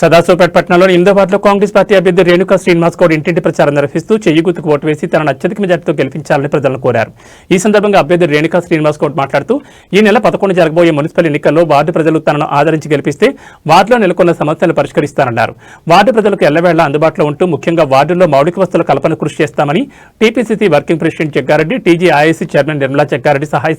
సదాశివపేట పట్టణంలోని ఇందోబాద్లో కాంగ్రెస్ పార్టీ అభ్యర్థి రేణుకా శ్రీనివాస్ గౌడ్ ఇంటింటి ప్రచారం నిర్వహిస్తూ చెయ్యిగుర్తుకు ఓటు వేసి తనను అత్యధిక మెజార్టీతో గెలిపించాలని ప్రజలను కోరారు. ఈ సందర్భంగా అభ్యర్థి రేణుకా శ్రీనివాస్ గౌడ్ మాట్లాడుతూ ఈ నెల పదకొండు జరగబోయే మున్సిపల్ ఎన్నికల్లో వార్డు ప్రజలు తనను ఆదరించి గెలిపిస్తే వార్డులో నెలకొన్న సమస్యలను పరిష్కరిస్తానన్నారు. వార్డు ప్రజలకు ఎల్లవేళ అందుబాటులో ఉంటూ ముఖ్యంగా వార్డుల్లో మౌలిక వస్తువుల కల్పన కృషి చేస్తామని TPCC working president Jagga Reddy TGISC chairman Nirmala Jagga Reddy సహాయ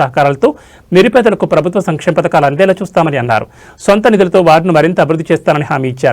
సహకారాలతో నిరుపేదలకు ప్రభుత్వ సంక్షేమ పథకాలు అందేలా చూస్తామని అన్నారు. సొంత నిధులతో వార్డును మరింత అభివృద్ధి చేస్తానని హామీ ఇచ్చారు.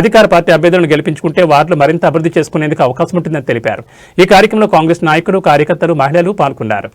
అధికార పార్టీ అభ్యర్థులను గెలిపించుకుంటే వార్డులు మరింత అభివృద్ధి చేసుకునేందుకు అవకాశం ఉంటుందని తెలిపారు. ఈ కార్యక్రమంలో కాంగ్రెస్ నాయకులు కార్యకర్తలు మహిళలు పాల్గొన్నారు.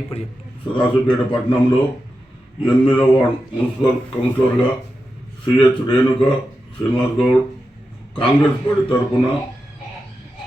ఇప్పుడు సదాశివపేట పట్టణంలో ఎనిమిదవ వార్డ్ మున్సిపల్ కౌన్సిలర్గా సిహెచ్ రేణుక శ్రీనివాస్ గౌడ్ కాంగ్రెస్ పార్టీ తరఫున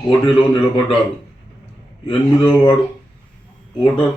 పోటీలో నిలబడ్డారు. ఎనిమిదవ వార్డు ఓటర్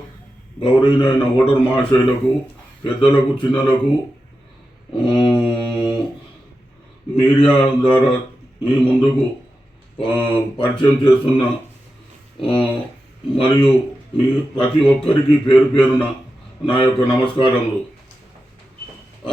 గౌరవైన ఓటర్ మహాశయులకు పెద్దలకు చిన్నలకు మీడియా ద్వారా మీ ముందుకు పరిచయం చేస్తున్న మరియు మీ ప్రతి ఒక్కరికి పేరు పేరున నా యొక్క నమస్కారములు.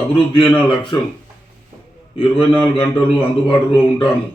అభివృద్ధి అయిన లక్ష్యం ఇరవై నాలుగు గంటలు అందుబాటులో ఉంటాను.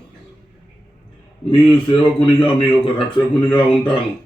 మీ సేవకునిగా మీ యొక్క రక్షకునిగా ఉంటాను.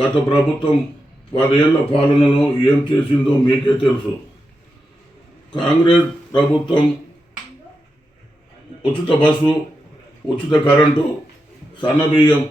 గత ప్రభుత్వం పదేళ్ళ పాలనలో ఏం చేసిందో మీకే తెలుసు. కాంగ్రెస్ ప్రభుత్వం ఉచిత బస్సు ఉచిత కరెంటు సన్నబియ్యం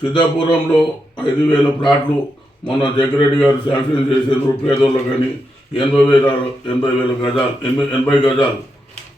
సిద్ధాపురంలో ఐదు వేల ప్లాట్లు మొన్న జగ్గిరెడ్డి గారు శాంక్షన్ చేసిన పేదోళ్ళు కానీ ఎనభై వేల ఎనభై వేల గజాలు ఎనభై ఎనభై గజాలు.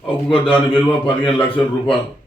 ఒక్కొక్క దాని విలువ పదిహేను లక్షల రూపాయలు.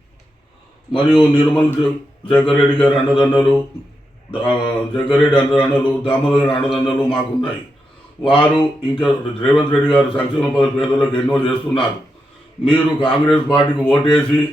మరియు నిర్మల్ జ- జగ్గారెడ్డి గారి అండదండలు దా- జగ్గారెడ్డి అండదండలు దామోదర్ గారి అండదండలు మాకున్నాయి. వారు ఇంకా రేవంత్ రెడ్డి గారు సంక్షేమ పద పేదలకు ఎన్నో చేస్తున్నారు. మీరు కాంగ్రెస్ పార్టీకి ఓటేసి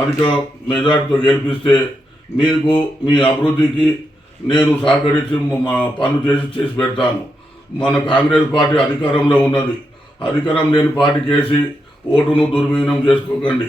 అధిక మెజార్టీతో గెలిపిస్తే మీకు మీ అభివృద్ధికి నేను సహకరించి మా పనులు చేసి చేసి పెడతాను. మన కాంగ్రెస్ పార్టీ అధికారంలో ఉన్నది. అధికారం లేని పార్టీకి వేసి ఓటును దుర్వినియోగం చేసుకోకండి.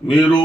మీరు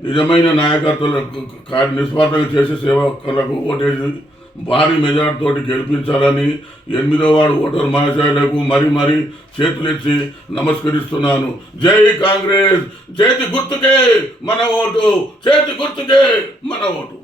నిజమైన నాయకత్వలకు నిస్వార్థంగా చేసే సేవకులకు ఓటేసి భారీ మెజార్టీతోటి గెలిపించాలని ఎనిమిదో వాడు ఓటర్ మహాశయులకు మరి మరి చేతులెత్తి నమస్కరిస్తున్నాను. జై కాంగ్రెస్! చేతి గుర్తుకే మన ఓటు! చేతి గుర్తుకే మన ఓటు!